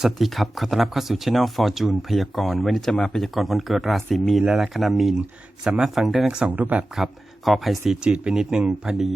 สวัสดีครับขอต้อนรับเข้าสู่ช่อง Fortune พยากรณ์วันนี้จะมาพยากรณ์วันเกิดราศีมีนและลัคนามีน สามารถฟังได้ทั้งสองรูปแบบครับ ขออภัยสีจืดไปนิดนึงพอดี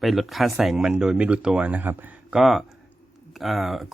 ไปลดค่าแสงมันโดยไม่รู้ตัวนะครับ ก็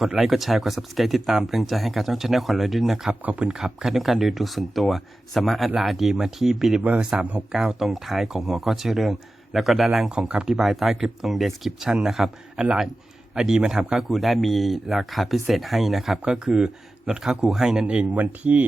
กดไลค์กดแชร์กด subscribe ติดตามเป็นกำลังใจให้กับช่องช anel ของเราด้วยนะครับ ขอบคุณครับใครต้องการดูดวงส่วนตัว สามารถอัดลน์ดีมาที่ believer 369 ตรงท้ายของหัวข้อชื่อเรื่อง แล้วก็ด้านล่างของคำอธิบายใต้คลิปตรง description นะครับอัดลน์ อดีมาทำค่าครูได้มีราคาพิเศษให้นะครับ ก็คือลดค่าครูให้นั่นเองวันที่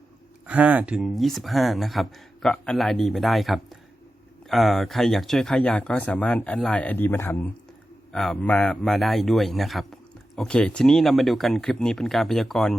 15 ถึง 25 นะครับ ก็อัดไลน์ดีไม่ได้ครับใครอยากช่วยค่ายาก็สามารถแอดไลน์ไอดีมาทำมามาได้ด้วยนะครับ โอเค ทีนี้เรามาดูกันคลิปนี้เป็นการพยากรณ์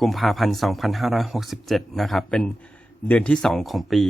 กุมภาพันธ์ 2567 นะครับ เป็นเดือนที่ 2 ของปี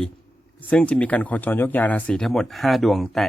ซึ่งจะมีการโคจรยกยาราศีทั้งหมด 5 ดวงแต่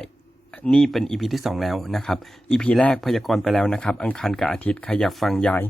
นี่เป็น EP ที่ 2 แล้วนะครับ EP แรกพยากรณ์ไปแล้วนะครับ อังคารกับอาทิตย์ใครอยากฟังย้าย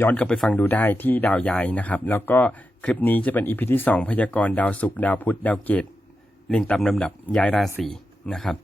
ย้อนกลับไปฟังดูได้ที่ดาวย้ายนะครับ แล้วก็คลิปนี้จะเป็น EP ที่ 2 พยากรณ์ดาวศุกร์ดาวพุธดาวเกตเรียงตามลำดับย้ายราศีนะครับ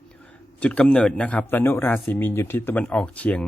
จุดกำเนิดนะครับตนุราศีมีนอยู่ที่ตะวันออกเฉียง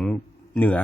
เหนือ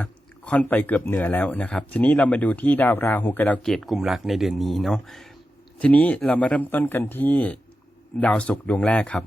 ค่อนไปเกือบเหนือแล้วนะครับ ทีนี้เรามาดูที่ดาวราหูกับดาวเกตกลุ่มรักในเดือนนี้เนาะทีนี้เรามาเริ่มต้นกันที่ดาวศุกร์ดวงแรกครับ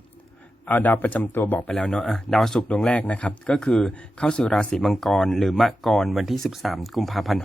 เอาดาวประจำตัวบอกไปแล้วเนาะอะดาวศุกร์ดวงแรกนะครับ ก็คือเข้าสู่ราศีมังกรหรือมะกรวันที่ 13 กุมภาพันธ์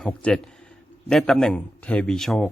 67 ได้ตำแหน่งเทวีโชค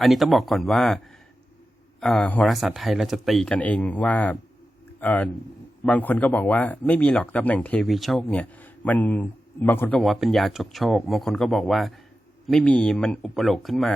อันนี้ต้องบอกก่อนว่าโหราศาสตร์ไทยเราจะตีกันเองว่าบางคนก็บอกว่าไม่มีหรอกตำแหน่งเทวีโชคเนี่ย มันบางคนก็บอกว่าเป็นยาจกโชค บางคนก็บอกว่าไม่มีมันอุปโลกขึ้นมา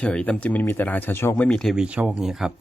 เฉยๆตามจริงมันมีแต่ราชาโชค ไม่มีเทวีโชคเนี่ยครับ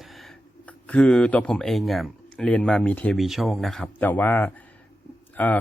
คือตัวผมเองอะ เรียนมามีเทวีโชคนะครับ แต่ว่า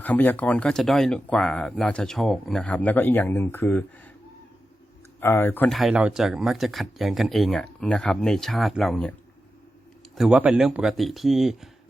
คำพยากรณ์ก็จะด้อยกว่าราชาโชคนะครับ แล้วก็อีกอย่างหนึ่งคืออคนไทยเราจะมักจะขัดแย้งกันเองอะนะครับ ในชาติเราเนี่ยถือว่าเป็นเรื่องปกติที่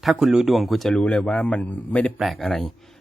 ถ้าคุณรู้ดวงคุณจะรู้เลยว่ามันไม่ได้แปลกอะไร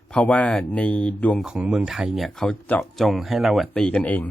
เพราะว่าในดวงของเมืองไทยเนี่ยเขาเจาะจงให้เราตีกันเอง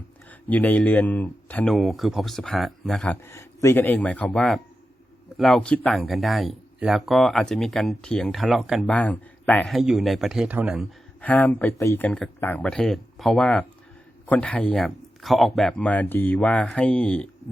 อยู่ในเรือนธนูคือภพสุภะนะครับ ตีกันเองหมายความว่า เราคิดต่างกันได้ แล้วก็อาจจะมีการเถียงทะเลาะกันบ้าง แต่ให้อยู่ในประเทศเท่านั้น ห้ามไปตีกันกับต่างประเทศ เพราะว่าคนไทยอะเขาออกแบบมาดีว่าให้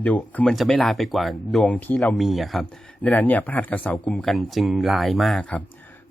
ดูคือมันจะไม่ลายไปกว่าดวงที่เรามีอะครับดังนั้นเนี่ยพระหัตถ์กับเสากลุ่มกันจึงลายมากครับ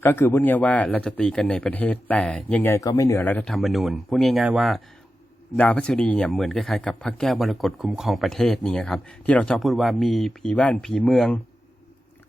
ก็คือพูดง่ายๆว่าเราจะตีกันในประเทศ แต่ยังไงก็ไม่เหนือรัฐธรรมนูญพูดง่ายๆว่าดาวพฤษฎีเนี่ยเหมือนคล้ายๆกับพระแก้วมรกตคุ้มครองประเทศนี่ครับที่เราชอบพูดว่ามีผีบ้านผีเมือง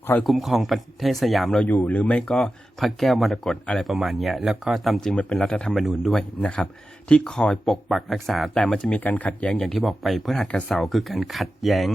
คอยคุ้มครองประเทศสยามเราอยู่ หรือไม่ก็พระแก้วมรกตอะไรประมาณนี้แล้วก็ตามจริงมันเป็นรัฐธรรมนูญด้วยนะครับ ที่คอยปกปักรักษา แต่มันจะมีการขัดแย้งอย่างที่บอกไปเพื่อหัดกระเสาคือการขัดแย้ง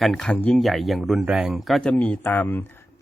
การครั้งยิ่งใหญ่อย่างรุนแรง ก็จะมีตาม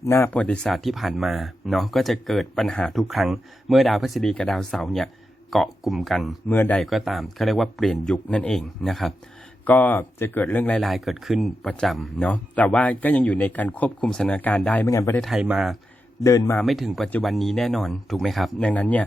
หน้าประวัติศาสตร์ที่ผ่านมาเนาะก็จะเกิดปัญหาทุกครั้ง เมื่อดาวพฤษฎีกับดาวเสาร์เนี่ยเกาะกลุ่มกันเมื่อใดก็ตามเขาเรียกว่าเปลี่ยนยุคนั่นเองนะครับ ก็จะเกิดเรื่องร้ายๆเกิดขึ้นประจำเนาะแต่ว่าก็ยังอยู่ในการควบคุมสถานการณ์ได้ไม่งั้นประเทศไทยมา เดินมาไม่ถึงปัจจุบันนี้แน่นอนถูกไหมครับ ดังนั้นเนี่ย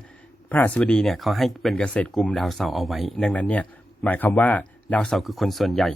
พระราชบดีเนี่ยเขาให้เป็นเกษตรกลุ่มดาวเสาเอาไว้ ดังนั้นเนี่ยหมายความว่าดาวเสาคือคนส่วนใหญ่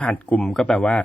ผ่านกลุ่มก็แปลว่า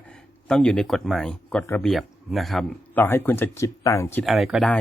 ต้องอยู่ในกฎหมายกฎระเบียบนะครับ ต่อให้คุณจะคิดต่างคิดอะไรก็ได้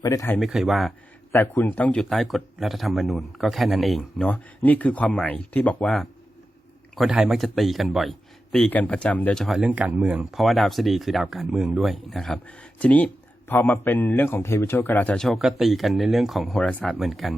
ประเทศไทยไม่เคยว่า แต่คุณต้องอยู่ใต้กฎรัฐธรรมนูญก็แค่นั้นเองเนาะนี่คือความหมายที่บอกว่า คนไทยมักจะตีกันบ่อย ตีกันประจำโดยเฉพาะเรื่องการเมือง เพราะว่าดาวพฤษฎีคือดาวการเมืองด้วยนะครับ ทีนี้พอมาเป็นเรื่องของเทวิโชคกับราชาโชคก็ตีกันในเรื่องของโหราศาสตร์เหมือนกัน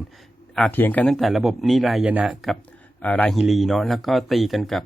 อาเถียงกันตั้งแต่ระบบนิรายณะกับรายฮิลีเนาะแล้วก็ตีกันกับ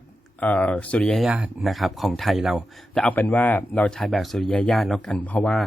สุริยญาตนะครับของไทยเรา แต่เอาเป็นว่าเราใช้แบบสุริยญาตแล้วกัน เพราะว่า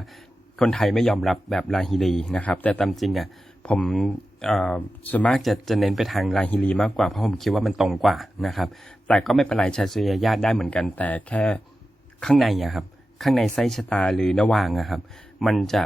คนไทยไม่ยอมรับแบบราฮิลีนะครับ แต่ตามจริงอะผม ส่วนมากจะจะเน้นไปทางราฮิลีมากกว่าเพราะผมคิดว่ามันตรงกว่านะครับ แต่ก็ไม่เป็นไรช้สุยญาตได้เหมือนกัน แต่แค่ข้างในอะครับ ข้างในไส้ชะตาหรือนวางอะครับ มันจะ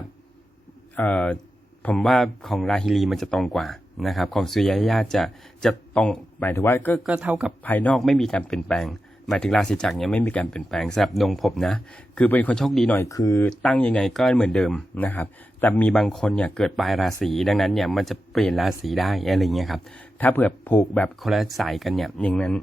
ผมว่าของราฮิลีมันจะตรงกว่านะครับ ของสุยญาตจะจะตรงหมายถึงว่าก็ก็เท่ากับภายนอกไม่มีการเปลี่ยนแปลง หมายถึงราศีจักรเนี่ยไม่มีการเปลี่ยนแปลงสำหรับดวงผมนะ คือเป็นคนโชคดีหน่อยคือตั้งยังไงก็เหมือนเดิมนะครับ แต่มีบางคนเนี่ยเกิดปลายราศีดังนั้นเนี่ยมันจะเปลี่ยนราศีได้อะไรเงี้ยครับ ถ้าเผื่อผูกแบบคนละสายกันเนี่ยอย่างนั้น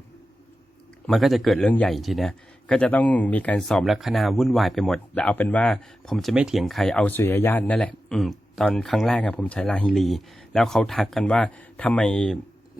มันก็จะเกิดเรื่องใหญ่ทีนี้ยก็จะต้องมีการสอบลัคนาวุ่นวายไปหมด แต่เอาเป็นว่าผมจะไม่เถียงใครเอาสุริยญาตินั่นแหละ อืมตอนครั้งแรกอะผมใช้ลาฮิลี แล้วเขาทักกันว่าทำไม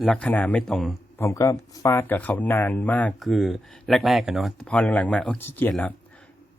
ลัคนาไม่ตรง ผมก็ฟาดกับเขานานมากคือแรกๆกันเนาะพอหลังๆมาโอ้ขี้เกียจแล้ว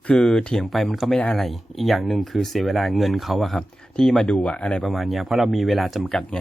คือเถียงไปมันก็ไม่ได้อะไร อีกอย่างหนึ่งคือเสียเวลาเงินเขาอะครับ ที่มาดูอะอะไรประมาณเนี้ยเพราะเรามีเวลาจำกัดไง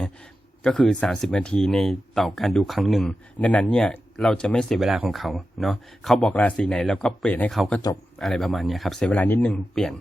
ก็คือ 30 นาทีในต่อการดูครั้งหนึ่ง ดังนั้นเนี่ยเราจะไม่เสียเวลาของเขาเนาะเขาบอกราศีไหนแล้วก็เปลี่ยนให้เขาก็จบอะไรประมาณเนี้ยครับเสียเวลานิดนึงเปลี่ยน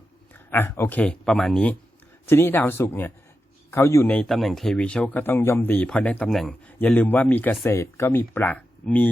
อะโอเค ประมาณนี้ ทีนี้ดาวศุกร์เนี่ย เขาอยู่ในตำแหน่งเทวีโชคก็ต้องย่อมดีเพราะได้ตำแหน่ง อย่าลืมว่ามีเกษตรก็มีประมี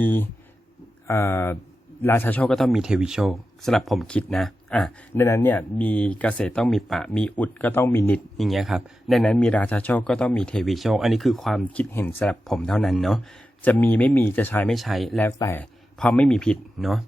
ราชาโชคก็ต้องมีเทวีโชคสำหรับผมคิดนะอะดังนั้นเนี่ยมีเกษตรต้องมีปะ มีอุดก็ต้องมีนิดอย่างเงี้ยครับดังนั้นมีราชาโชคก็ต้องมีเทวีโชคอันนี้คือความคิดเห็นสำหรับผมเท่านั้นเนาะจะมีไม่มีจะใช้ไม่ใช้แล้วแต่เพราะไม่มีผิดเนาะ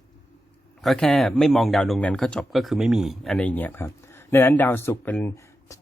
ก็แค่ไม่มองดาวดวงนั้นก็จบก็คือไม่มีอะไรอย่างเงี้ยครับดังนั้นดาวศุกร์เป็น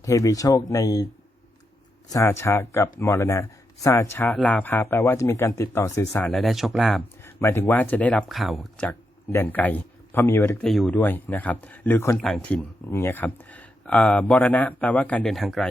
เทวีโชคใน สาชะกับมรณะสาชะลาภาแปลว่าจะมีการติดต่อสื่อสารและได้โชคลาภหมายถึงว่าจะได้รับข่าวจากแดนไกล เพราะมีวริกตยูด้วยนะครับ หรือคนต่างถิ่นอย่างเงี้ยครับเอ่อบรณะแปลว่าการเดินทางไกล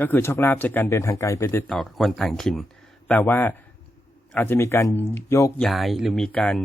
ก็คือโชคลาภจากการเดินทางไกลไปติดต่อกับคนต่างถิ่น แปลว่าอาจจะมีการโยกย้ายหรือมีการ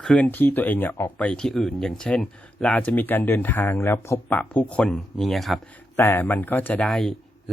เคลื่อนที่ตัวเองเนี่ยออกไปที่อื่น อย่างเช่นเราอาจจะมีการเดินทางแล้วพบปะผู้คนอย่างเงี้ยครับ แต่มันก็จะได้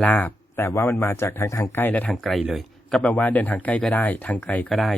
ลาบ แต่ว่ามันมาจากทั้งทางใกล้และทางไกลเลย ก็แปลว่าเดินทางใกล้ก็ได้ ทางไกลก็ได้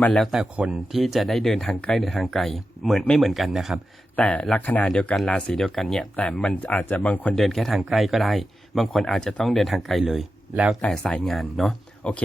มันแล้วแต่คนที่จะได้เดินทางใกล้หรือทางไกล เหมือนไม่เหมือนกันนะครับ แต่ลัคนาเดียวกันราศีเดียวกันเนี่ย แต่มันอาจจะบางคนเดินแค่ทางใกล้ก็ได้ บางคนอาจจะต้องเดินทางไกลเลย แล้วแต่สายงานเนาะ โอเค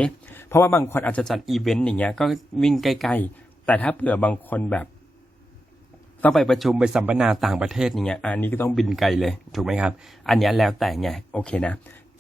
เพราะว่าบางคนอาจจะจัดอีเวนต์อย่างเงี้ย ก็วิ่งใกล้ ๆ แต่ถ้าเผื่อบางคนแบบต้องไปประชุมไปสัมมนาต่างประเทศอย่างเงี้ยอันนี้ก็ต้องบินไกลเลยถูกไหมครับ อันเนี้ยแล้วแต่ไงโอเคนะ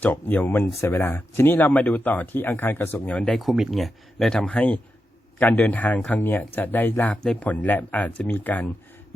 จบเดี๋ยวมันเสียเวลา ทีนี้เรามาดูต่อที่อังคารกับศุกเนี่ยมันได้คู่มิตรไงเลยทำให้การเดินทางครั้งเนี้ยจะได้ลาบได้ผลและอาจจะมีการ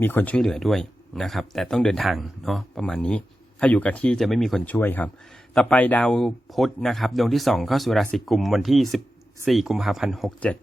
มีคนช่วยเหลือด้วยนะครับ แต่ต้องเดินทางเนาะประมาณนี้ ถ้าอยู่กับที่จะไม่มีคนช่วยครับ ต่อไปดาวพุธนะครับดวงที่ 2 เข้าสู่ราศีกุมวันที่ 14 กุมภาพันธ์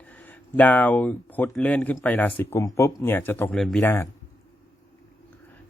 67 ดาวพุธเลื่อนขึ้นไปราศีกุมปุ๊บเนี่ยจะตกเรือนวินาศ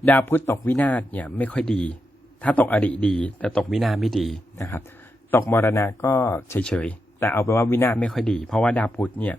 ดาวพุธตกวินาศเนี่ยไม่ค่อยดี ถ้าตกอริดี แต่ตกวินาไม่ดีนะครับ ตกมรณะก็เฉยๆแต่เอาไปว่าวินาไม่ค่อยดี เพราะว่าดาวพุธเนี่ย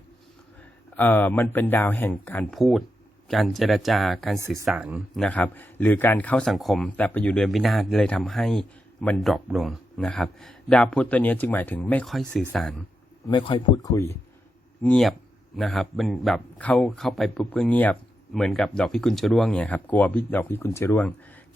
เอ่อมันเป็นดาวแห่งการพูด การเจรจาการสื่อสารนะครับ หรือการเข้าสังคม แต่ไปอยู่เดือนวินาเลยทำให้มันดรอปลงนะครับ ดาวพุธตัวนี้จึงหมายถึงไม่ค่อยสื่อสาร ไม่ค่อยพูดคุย เงียบนะครับมันแบบเข้าเข้าไปปุ๊บก็เงียบ เหมือนกับดอกพิกุลจะร่วงเนี่ยครับกลัวพี่ดอกพิกุลจะร่วง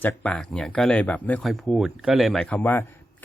จากปากเนี่ยก็เลยแบบไม่ค่อยพูด ก็เลยหมายความว่า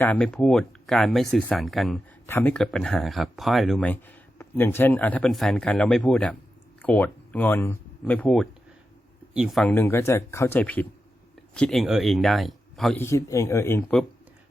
การไม่พูด การไม่สื่อสารกันทำให้เกิดปัญหาครับเพราะอะไรรู้ไหมอย่างเช่นอะถ้าเป็นแฟนกันแล้วไม่พูดอะโกรธงอนไม่พูด อีกฝั่งหนึ่งก็จะเข้าใจผิด คิดเองเออเองได้พอคิดเองเออเองปุ๊บ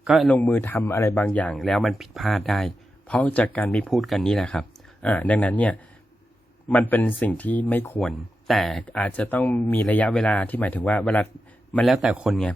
ก็ลงมือทำอะไรบางอย่างแล้วมันผิดพลาดได้ เพราะจากการไม่พูดกันนี่แหละครับอ่าดังนั้นเนี่ยมันเป็นสิ่งที่ไม่ควร แต่อาจจะต้องมีระยะเวลาที่หมายถึงว่าเวลา มันแล้วแต่คนไง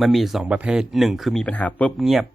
มันมีสองประเภทหนึ่งคือมีปัญหาปุ๊บเงียบ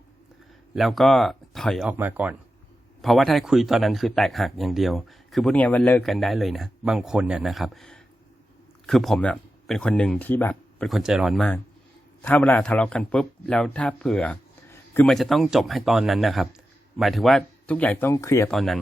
แล้วก็ถอยออกมาก่อน เพราะว่าถ้าคุยตอนนั้นคือแตกหักอย่างเดียว คือพูดง่ายว่าเลิกกันได้เลยนะ บางคนเนี่ยนะครับ คือผมเนี่ยเป็นคนหนึ่งที่แบบเป็นคนใจร้อนมาก ถ้าเวลาทะเลาะกันปุ๊บแล้วถ้าเผื่อ คือมันจะต้องจบให้ตอนนั้นนะครับ หมายถึงว่าทุกอย่างต้องเคลียร์ตอนนั้น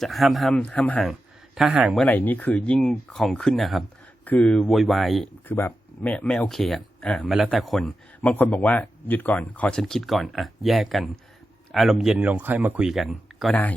จะห้ามห้ามห้ามห่าง ถ้าห่างเมื่อไหร่นี่คือยิ่งของขึ้นนะครับ คือโวยวายคือแบบ ไม่ไม่โอเคอะอ่ามันแล้วแต่คน บางคนบอกว่าหยุดก่อน ขอฉันคิดก่อนอะแยกกัน อารมณ์เย็นลงค่อยมาคุยกันก็ได้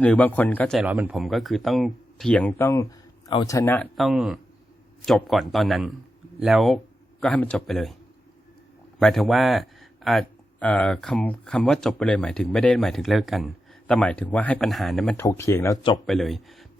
หรือบางคนก็ใจร้อนเหมือนผมก็คือต้องเถียงต้องเอาชนะต้องจบก่อนตอนนั้น แล้วก็ให้มันจบไปเลย หมายถึงว่าอ่าเอ่อคำคำว่าจบไปเลยหมายถึงไม่ได้หมายถึงเลิกกัน แต่หมายถึงว่าให้ปัญหานั้นมันถกเถียงแล้วจบไปเลย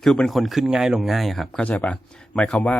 คือเป็นคนขึ้นง่ายลงง่ายครับ เข้าใจปะหมายความว่า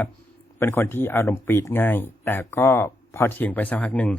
เป็นคนที่อารมณ์ปีดง่าย แต่ก็พอเถียงไปสักพักหนึ่ง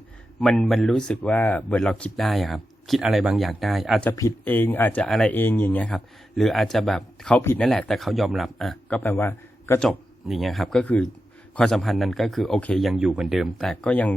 มันมันรู้สึกว่าเหมือนเราคิดได้ครับ คิดอะไรบางอย่างได้ อาจจะผิดเองอาจจะอะไรเองอย่างเงี้ยครับ หรืออาจจะแบบเขาผิดนั่นแหละ แต่เขายอมรับอะก็แปลว่าก็จบอย่างเงี้ยครับ ก็คือความสัมพันธ์นั้นก็คือโอเคยังอยู่เหมือนเดิม แต่ก็ยัง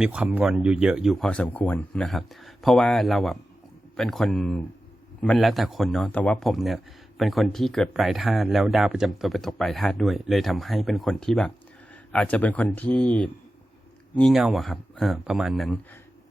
มีความงอนอยู่เยอะอยู่พอสมควรนะครับ เพราะว่าเราอะเป็นคนมันแล้วแต่คนเนาะแต่ว่าผมเนี่ย เป็นคนที่เกิดปลายธาตุแล้วดาวประจำตัวไปตกปลายธาตุด้วย เลยทำให้เป็นคนที่แบบ อาจจะเป็นคนที่งี่เง่าอะครับเออประมาณนั้น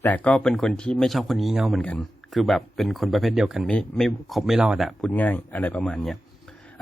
แต่ก็เป็นคนที่ไม่ชอบคนงี่เง่าเหมือนกัน คือแบบเป็นคนประเภทเดียวกันไม่ไม่คบไม่รอดอะพูดง่ายอะไรประมาณเนี้ย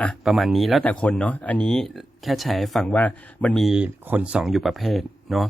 อะประมาณนี้แล้วแต่คนเนาะอันนี้แค่แชร์ให้ฟังว่ามันมีคนสองอยู่ประเภทเนาะ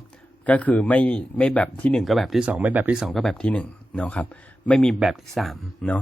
ก็คือไม่ไม่แบบที่หนึ่งก็แบบที่สองไม่แบบที่สองก็แบบที่หนึ่งเนาะครับ ไม่มีแบบที่สามเนาะ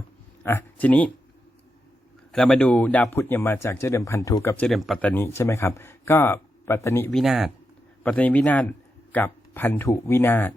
อะทีนี้ เรามาดูดาวพุธเนี่ยมาจากเจเดิมพันธุกับเจเดิมปัตตนิใช่ไหมครับ ก็ปัตตนิวินาศปัตตนิวินาศกับพันธุวินาศ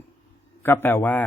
ก็แปลว่า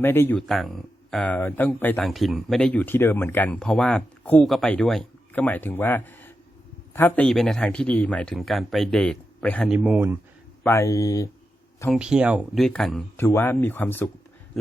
ไม่ได้อยู่ต่างเอ่อต้องไปต่างถิ่นไม่ได้อยู่ที่เดิมเหมือนกัน เพราะว่าคู่ก็ไปด้วย ก็หมายถึงว่า ถ้าตีไปในทางที่ดีหมายถึงการไปเดทไปฮันนีมูนไปท่องเที่ยวด้วยกัน ถือว่ามีความสุข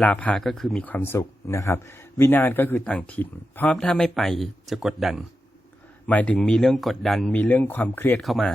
ลาภาก็คือมีความสุขนะครับ วินาศก็คือต่างถิ่น เพราะถ้าไม่ไปจะกดดัน หมายถึงมีเรื่องกดดัน มีเรื่องความเครียดเข้ามา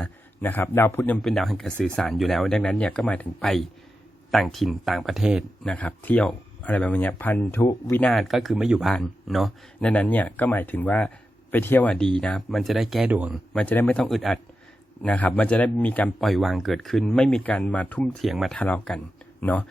นะครับ ดาวพุธเนี่ยมันเป็นดาวแห่งการสื่อสารอยู่แล้ว ดังนั้นเนี่ยก็หมายถึงไปต่างถิ่นต่างประเทศนะครับ เที่ยวอะไรแบบนี้พันธุวินาศก็คือไม่อยู่บ้านเนาะดังนั้นเนี่ยก็หมายถึงว่าไปเที่ยวอะดีนะ มันจะได้แก้ดวง มันจะได้ไม่ต้องอึดอัดนะครับ มันจะได้มีการปล่อยวางเกิดขึ้น ไม่มีการมาทุ่มเถียงมาทะเลาะกันเนาะ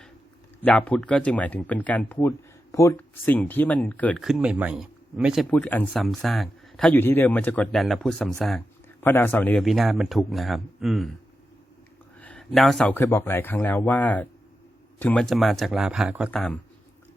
ดาวพุธก็จึงหมายถึงเป็นการพูดพูดสิ่งที่มันเกิดขึ้นใหม่ ๆ ไม่ใช่พูดอันซ้ำซากถ้าอยู่ที่เดิมมันจะกดดันและพูดซ้ำซากเพราะดาวเสาร์ในเดือนวินาศมันทุกข์นะครับ อืม ดาวเสาร์เคยบอกหลายครั้งแล้วว่า ถึงมันจะมาจากลาภาก็ตาม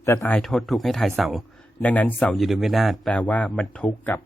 แต่ตายโทษทุกข์ให้ทายเสาร์ดังนั้นเสาร์อยู่เดือนวินาศแปลว่ามันทุกข์กับ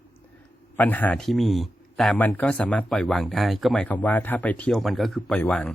ปัญหาที่มี แต่มันก็สามารถปล่อยวางได้ ก็หมายความว่าถ้าไปเที่ยวมันก็คือปล่อยวาง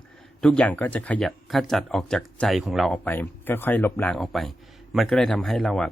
ทุกอย่างก็จะขยับขจัดออกจากใจของเราออกไป ค่อยๆลบล้างออกไป มันก็เลยทำให้เราอะ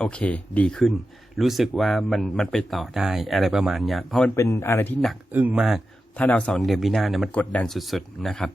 โอเค ดีขึ้น รู้สึกว่ามันมันไปต่อได้อะไรประมาณเนี้ยเพราะมันเป็นอะไรที่หนักอึ้งมาก ถ้าดาวเสาร์ในเดือนวินาเนี่ยมันกดดันสุดๆนะครับ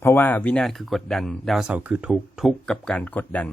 เพราะว่าวินาคือกดดัน ดาวเสาร์คือทุกทุกกับการกดดัน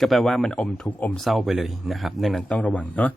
ก็แปลว่ามันอมทุกอมเศร้าไปเลยนะครับ ดังนั้นต้องระวังเนาะ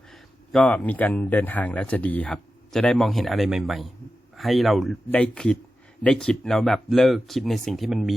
ก็มีการเดินทางแล้วจะดีครับ จะได้มองเห็นอะไรใหม่ ๆ ให้เราได้คิด ได้คิดแล้วแบบเลิกคิดในสิ่งที่มันมี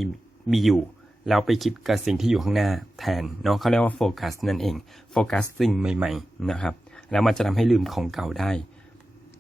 มีอยู่ แล้วไปคิดกับสิ่งที่อยู่ข้างหน้าแทนเนาะเขาเรียกว่าโฟกัสนั่นเองโฟกัสสิ่งใหม่ ๆ นะครับ แล้วมันจะทำให้ลืมของเก่าได้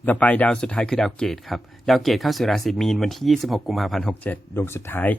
ต่อไปดาวสุดท้ายคือดาวเกตครับ ดาวเกตเข้าสู่ราศีมีนวันที่ 26 กุมภาพันธ์ 67 ดวงสุดท้าย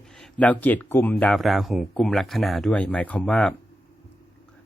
ดาวเกตกลุ่มดาวราหูกลุ่มลัคนาด้วย หมายความว่า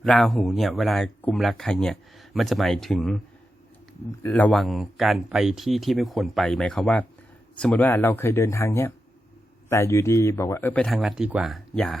ราหูเนี่ยเวลากลุ่มรักใครเนี่ยมันจะหมายถึงระวังการไปที่ที่ไม่ควรไป หมายความว่า สมมติว่าเราเคยเดินทางเนี้ยแต่อยู่ดีบอกว่าเออไปทางลัดดีกว่า อย่า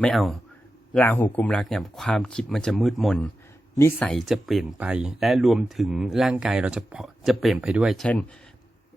ไม่เอาราหูกุมรักเนี่ยความคิดมันจะมืดมน นิสัยจะเปลี่ยนไป และรวมถึงร่างกายเราจะจะเปลี่ยนไปด้วย เช่น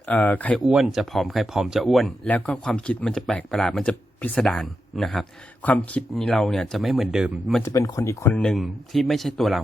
เอ่อใครอ้วนจะผอมใครผอมจะอ้วน แล้วก็ความคิดมันจะแปลกประหลาดมันจะพิสดารนะครับ ความคิดเราเนี่ยจะไม่เหมือนเดิม มันจะเป็นคนอีกคนหนึ่งที่ไม่ใช่ตัวเรา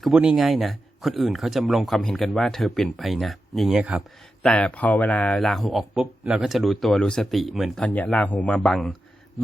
คือพูดง่ายๆนะคนอื่นเขาจะลงความเห็นกันว่าเธอเปลี่ยนไปนะอย่างเงี้ยครับ แต่พอเวลาลาหูออกปุ๊บ เราก็จะรู้ตัวรู้สติเหมือนตอนเนี้ยลาหูมาบัง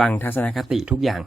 บังทัศนคติทุกอย่าง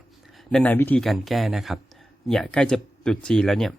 ดังนั้นวิธีการแก้นะครับเนี่ยใกล้จะตรุษจีนแล้วเนี่ย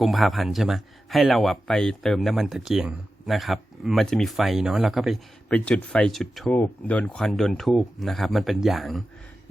กุมภาพันธ์ใช่ไหมให้เราอะไปเติมน้ำมันตะเกียงนะครับ มันจะมีไฟเนาะเราก็ไปไปจุดไฟจุดทูบโดนควันโดนทูบนะครับ มันเป็นหยาง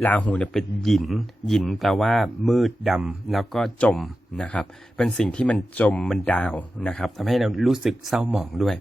ลาหูเนี่ยเป็นหยินหยินแปลว่ามืดดำแล้วก็จมนะครับ เป็นสิ่งที่มันจมมันดาวนะครับทำให้เรารู้สึกเศร้าหมองด้วย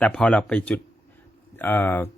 แต่พอเราไปจุดเ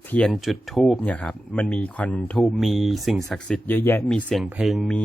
เทียนจุดทูบเนี่ยครับ มันมีควันทูบมีสิ่งศักดิ์สิทธิ์เยอะแยะ มีเสียงเพลง มี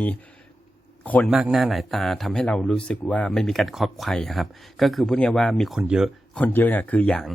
คนมากหน้าหลายตาทำให้เรารู้สึกว่าไม่มีการควักไข่ครับ ก็คือพูดง่ายว่ามีคนเยอะ คนเยอะเนี่ยคือหยาง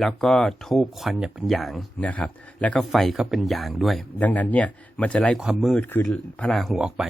แล้วก็ทูบควันเนี่ยเป็นหยางนะครับ แล้วก็ไฟก็เป็นหยางด้วย ดังนั้นเนี่ยมันจะไล่ความมืดคือพระราหูออกไป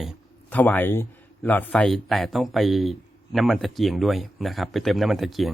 ถวายหลอดไฟแต่ต้องไปน้ำมันตะเกียงด้วยนะครับ ไปเติมน้ำมันตะเกียง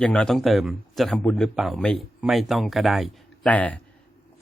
อย่างน้อยต้องเติมจะทำบุญหรือเปล่าไม่ไม่ต้องก็ได้ แต่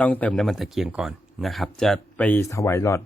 ต้องเติมน้ำมันตะเกียงก่อนนะครับ จะไปถวายหลอด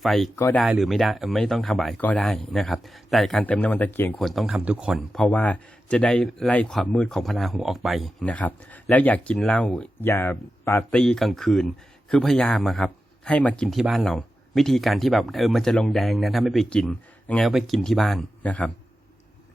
ไฟก็ได้หรือไม่ได้ไม่ต้องถวายก็ได้นะครับ แต่การเติมน้ำมันตะเกียงควรต้องทำทุกคน เพราะว่าจะได้ไล่ความมืดของพระราหูออกไปนะครับ แล้วอยากกินเหล้าอย่าปาร์ตี้กลางคืน คือพยายามะครับ ให้มากินที่บ้านเรา วิธีการที่แบบเออมันจะลงแดงนะถ้าไม่ไปกินยังไงก็ไปกินที่บ้านนะครับ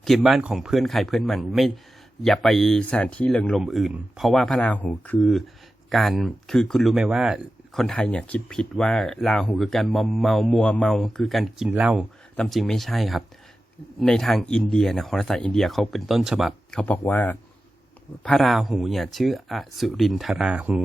กินบ้านของเพื่อนใครเพื่อนมันไม่ อย่าไปสถานที่เริงลมอื่น เพราะว่าพระราหูคือการคือคุณรู้ไหมว่าคนไทยเนี่ยคิดผิดว่าราหูคือการมอมเมามัวเมาคือการกินเหล้าตามจริงไม่ใช่ครับ ในทางอินเดียนะโหราศาสตร์อินเดียเขาเป็นต้นฉบับเขาบอกว่าพระราหูเนี่ยชื่ออสุรินทราหู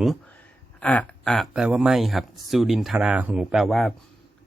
อะอะแปลว่าไม่ครับสุรินทราหู แปลว่า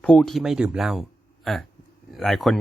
ผู้ที่ไม่ดื่มเหล้าอะหลายคน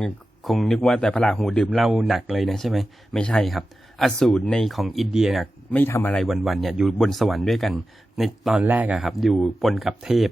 คงนึกว่าแต่พระราหูดื่มเหล้าหนักเลยนะใช่ไหมไม่ใช่ครับ อสูรในของอินเดียเนี่ยไม่ทำอะไรวันๆเนี่ยอยู่บนสวรรค์ด้วยกัน ในตอนแรกอะครับ อยู่ปนกับเทพ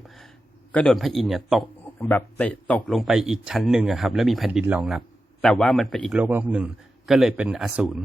ก็โดนพระอินเนี่ยตกแบบเตะตกลงไปอีกชั้นหนึ่งอะครับ แล้วมีแผ่นดินรองรับ แต่ว่ามันเป็นอีกโลกโลกหนึ่ง ก็เลยเป็นอสูร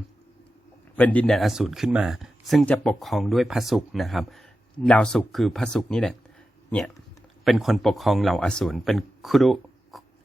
เป็นดินแดนอสูรขึ้นมา ซึ่งจะปกครองด้วยพระศุกร์นะครับ ดาวศุกร์คือพระศุกร์นี่แหละ เนี่ยเป็นคนปกครองเหล่าอสูรเป็นครุ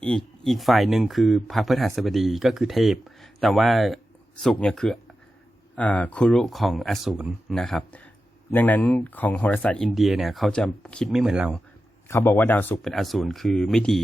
อีก อีกฝ่ายหนึ่งคือพระพฤหัสบดีก็คือเทพ แต่ว่าศุกร์เนี่ยคืออคุรุของอสูรนะครับ ดังนั้นของโหราศาสตร์อินเดียเนี่ยเขาจะคิดไม่เหมือนเรา เขาบอกว่าดาวศุกร์เป็นอสูรคือไม่ดี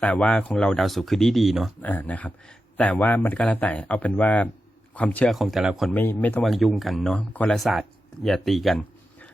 แต่ว่าของเราดาวศุกร์คือดีดีเนาะอ่านะครับ แต่ว่ามันก็แล้วแต่เอาเป็นว่าความเชื่อของแต่ละคนไม่ไม่ต้องมายุ่งกันเนาะคนละศาสตร์อย่าตีกัน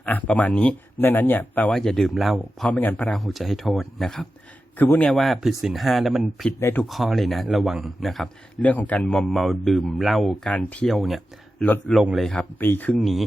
อะประมาณนี้ดังนั้นเนี่ยแปลว่าอย่าดื่มเหล้าเพราะไม่งั้นพระราหูจะให้โทษนะครับ คือพูดง่ายว่าผิดศีลห้าแล้วมันผิดได้ทุกข้อเลยนะ ระวังนะครับ เรื่องของการมอมเมาดื่มเหล้าการเที่ยวเนี่ยลดลงเลยครับ ปีครึ่งนี้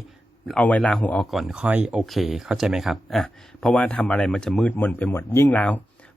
เอาไว้ลาหูออกก่อนค่อยโอเค เข้าใจไหมครับอะเพราะว่าทำอะไรมันจะมืดมนไปหมดยิ่งลา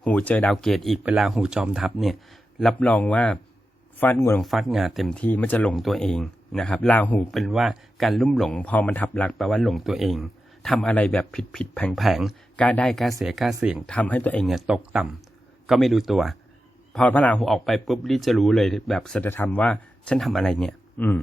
หูเจอดาวเกตอีกเป็นลาหูจอมทัพเนี่ย รับรองว่าฟาดงวงฟาดงาเต็มที่มันจะหลงตัวเองนะครับลาหูเป็นว่าการลุ่มหลงพอมันทับหลักแปลว่าหลงตัวเอง ทำอะไรแบบผิดผิดๆแผงกล้าได้กล้าเสียกล้าเสี่ยงทำให้ตัวเองเนี่ยตกต่ำก็ไม่รู้ตัว พอพระราหูออกไปปุ๊บรีจะรู้เลยแบบสัจธรรมว่าฉันทำอะไรเนี่ย อืม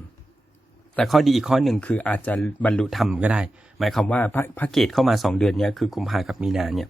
แต่ข้อดีอีกข้อหนึ่งคืออาจจะบรรลุธรรมก็ได้ หมายความว่าพระพระเกตเข้ามาสองเดือนเนี้ยคือกุมภากับมีนาเนี่ย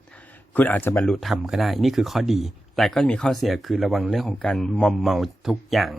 คุณอาจจะบรรลุธรรมก็ได้ นี่คือข้อดี แต่ก็มีข้อเสียคือระวังเรื่องของการมอมเมาทุกอย่าง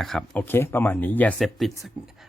นะครับโอเคประมาณนี้อย่าเสพติด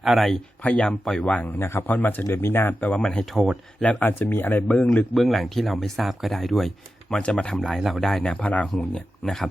อะไรพยายามปล่อยวางนะครับเพราะมันมาจากเดือนมีนาแปลว่ามันให้โทษ และอาจจะมีอะไรเบื้องลึกเบื้องหลังที่เราไม่ทราบก็ได้ด้วย มันจะมาทำร้ายเราได้นะพระราหูเนี่ยนะครับ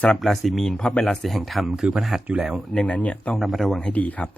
สำหรับราศีมีนเพราะเป็นราศีแห่งธรรมคือพระหัสอยู่แล้ว ดังนั้นเนี่ยต้องระมัดระวังให้ดีครับ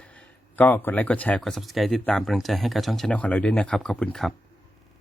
ก็กดไลค์กดแชร์กด subscribe ติดตามเป็นกำลังใจให้กับช่องช anel ของเราด้วยนะครับขอบคุณครับ